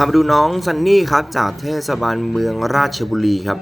าไปดูน้องซันนี่ครับ จากเทศบาลเมืองราชบุรีครับ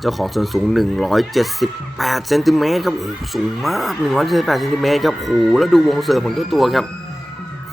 เจ้าของส่วนสูง 178เซนติเมตรครับโอ้สูงมาก 178เซนติเมตรครับโอ้โหแล้วดูวงเสิร์ฟของเจ้าตัวครับ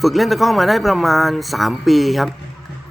ฝึกเล่นตะกร้อมาได้ประมาณ 3 ปีครับ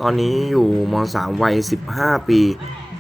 ตอนนี้อยู่ม .3 วัย 15 ปี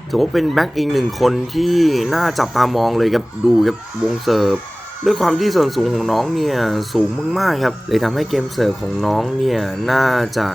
ถือว่าเป็นแบ็กอีกหนึ่งคนที่น่าจับตามองเลยครับดูครับวงเสิร์ฟด้วยความที่ส่วนสูงของน้องเนี่ยสูงมากๆครับเลยทำให้เกมเสิร์ฟของน้องเนี่ยน่าจะ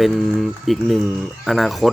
เป็นอีกหนึ่งอนาคต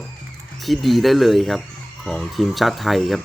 ที่ดีได้เลยครับ ของทีมชาติไทยครับ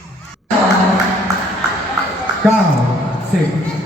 9 10